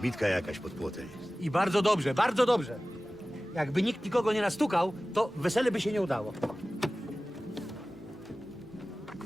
Bitka jakaś pod płotem jest. I bardzo dobrze, bardzo dobrze. Jakby nikt nikogo nie nastukał, to wesele by się nie udało.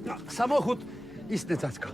No, samochód istny cacko.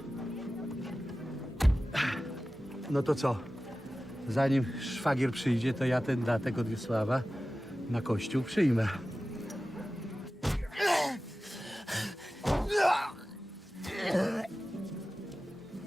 No to co? Zanim szwagier przyjdzie, to ja ten datek od Wiesława na kościół przyjmę.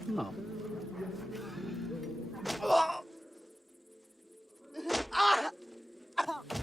No.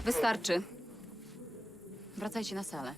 Wystarczy. Wracajcie na salę.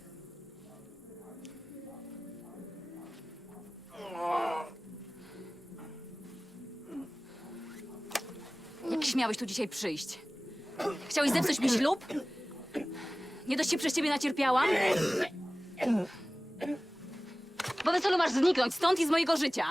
Jak śmiałeś tu dzisiaj przyjść? Chciałeś zepsuć mi ślub? Nie dość się przez ciebie nacierpiałam? Po weselu masz zniknąć stąd i z mojego życia.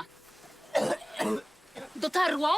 Dotarło?